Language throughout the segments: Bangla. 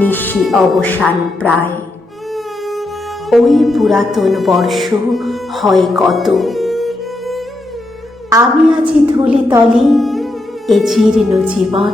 নিশি অবসান প্রায়। ওই পুরাতন বর্ষ হয় কত? আমি আছি ধুলি তলে, এ জীর্ণ জীবন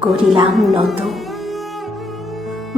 করিলাম নত।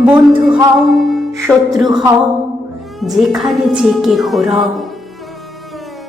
বন্ধু হও, শত্রু হও, যেখানে যে কেহ রও,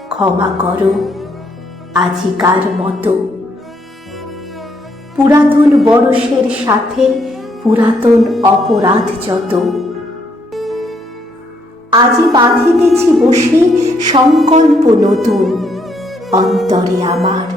ক্ষমা করো আজিকার মতো। পুরাতন বরষের সাথে পুরাতন অপরাধ যত। আজি বাঁধিতেছি বসে সংকল্প নতুন অন্তরে আমার।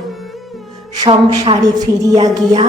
সংসারে ফিরিয়া গিয়া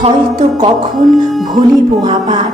হয়তো কখন ভুলিব আবার।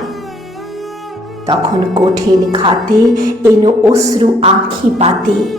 তখন কঠিন খাতে এনো অশ্রু আঁখি পাতে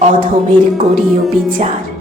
অধমের করিও বিচার।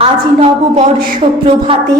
আজি নববর্ষ প্রভাতে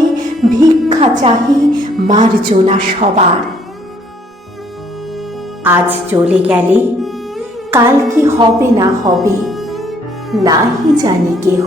ভিক্ষা চাহি মার্জনা সবার। আজ চলে গেলে কাল কি হবে না হবে, নাহি জানি কেহ।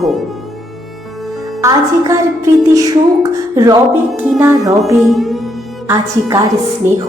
আজিকার প্রীতি সুখ রবে কিনা রবে, আজিকার স্নেহ।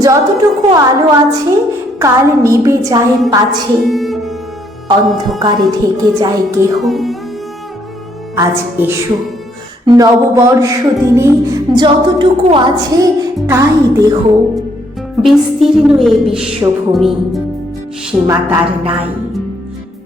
যতটুকু আলো আছে, কাল নিবে যায় পাছে, অন্ধকারে ঢেকে যায় কেহ। আজ এসো। নববর্ষ দিনে যতটুকু আছে তাই দেহ। বিস্তীর্ণ এ বিশ্বভূমি, সীমা তার নাই।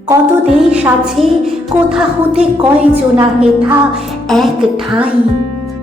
কত দেশ আছে, কোথা হতে কয়জনা হেথা এক ঠাঁই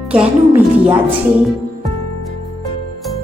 কেন মিলিয়াছে?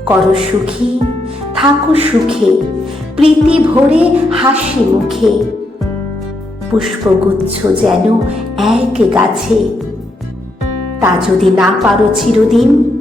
কর সুখী, থাকো সুখে, প্রীতি ভরে হাসি মুখে। পুষ্পগুচ্ছ যেন এক গাছে। তা যদি না পারো চিরদিন,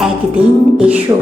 একদিন এসো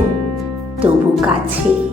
তবু কাছে।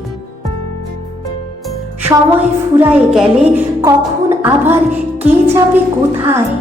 সময় ফুরায় গেলে কখন আবার কে যাবে কোথায়?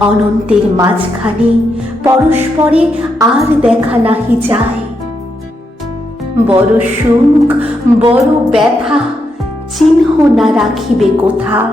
অনন্তের মাঝখানে পরস্পরে আর দেখা নাহি যায়। বড় সুখ, বড় ব্যথা চিহ্ন না রাখিবে কোথা?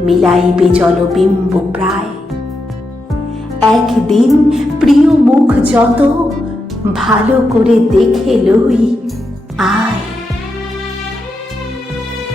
মিলাইবে জলবিম্ব প্রায়। একদিন প্রিয় মুখ যত, ভালো করে দেখে লই আয়।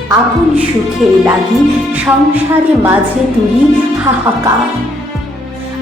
আপন সুখের লাগি সংসারে মাঝে তুলি হাহাকার।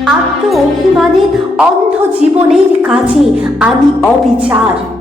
আত্ম অভিমানে অন্ধ জীবনের কাজে আনি অবিচার।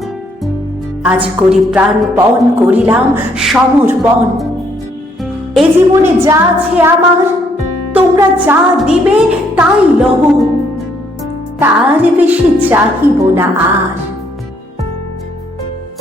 আজ করি প্রাণপণ করিলাম সমর্পণ এ জীবনে যা আছে আমার, তোমরা যা দিবে তাই লব। তার বেশি চাহিব না আর।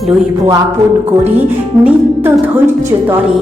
লইব আপন করি নিত্য ধৈর্য তরে,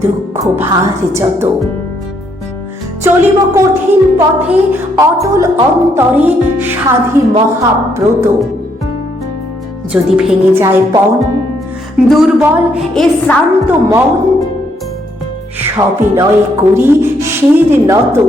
দুঃখ ভার যত। চলিব কঠিন পথে, অটল অন্তরে, সাধি মহাব্রত। যদি ভেঙে যায় পণ দুর্বল এ শ্রান্ত মন সবিনয় করি শের নত।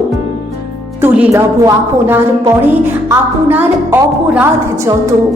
তুলি লব আপনার পরে আপনার অপরাধ যত।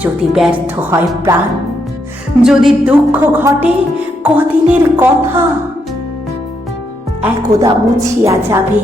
যদি ব্যর্থ হয় প্রাণ, যদি দুঃখ ঘটে কদিনের কথা, একদা মুছিয়া যাবে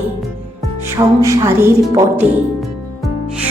সংসারের পটে।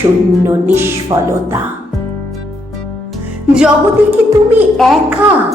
শূন্য নিষ্ফলতা। জগতে কি তুমি একা?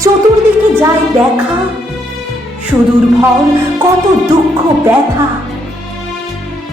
চতুর্দিকে যায় দেখা। সুদূর ভর, কত দুঃখ, ব্যথা।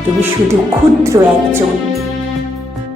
তুমি শুধু ক্ষুদ্র একজন।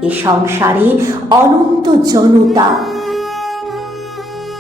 এ সংসারে অনন্ত জনতা।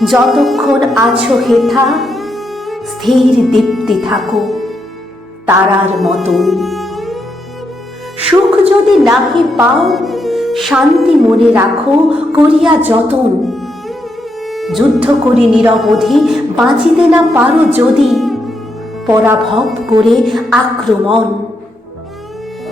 যতক্ষণ আছো হেথা, স্থির দীপ্তি থাকো, তারার মতন। সুখ যদি নাহি পাও, শান্তি মনে রাখো, করিয়া যতন। যুদ্ধ করি নিরবধি বাঁচিতে না পারো যদি, পরাভব করে আক্রমণ।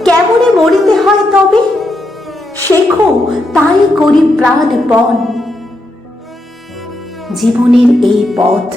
কেমনে মরিতে হয় তবে? শেখো, তাই করি প্রাণপণ। জীবনের এই পথ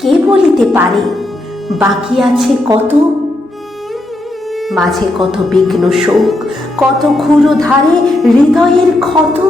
কে বলিতে পারে? বাকি আছে কত? মাঝে কত বিঘ্ন শোক, কত ক্ষুরো ধারে হৃদয়ের ক্ষত।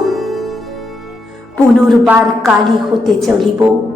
পুনর্বার কালী হতে চলিব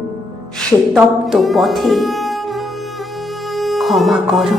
সে তপ্ত পথে। ক্ষমা কর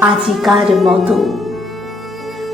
আজিকার মতো।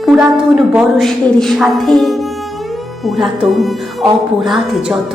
পুরাতন বরসের সাথে পুরাতন অপরাধ যত।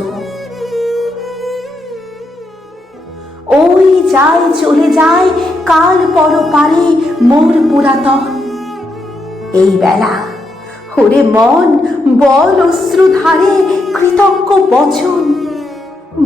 ওই যায় চলে যায় কাল মোর পুরাতন। এই বেলা ওরে মন, বল অশ্রু ধারে কৃতজ্ঞ বচন।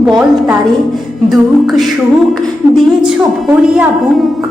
বল তারে দুঃখ সুখ দিয়েছ ভরিয়া বুক,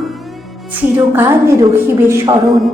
চিরকাল রহিবে স্মরণ।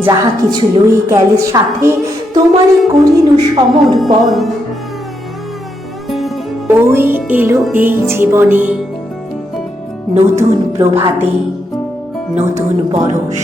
যাহা কিছু লই গেলে সাথে তোমারে করিল সমর্পণ। ওই এলো এই জীবনে নতুন প্রভাতে। নতুন বরস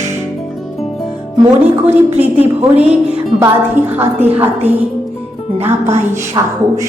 মনে করি প্রীতি ভরে বাঁধি হাতে হাতে না পাই সাহস।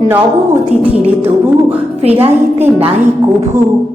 নব অতিথিরে তবু ফিরাইতে নাই কভু।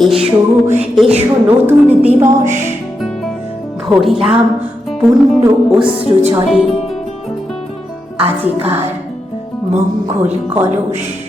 এসো এসো নতুন দিবস। ভরিলাম পুণ্য অশ্রু জলে। আজিকার মঙ্গল কলস।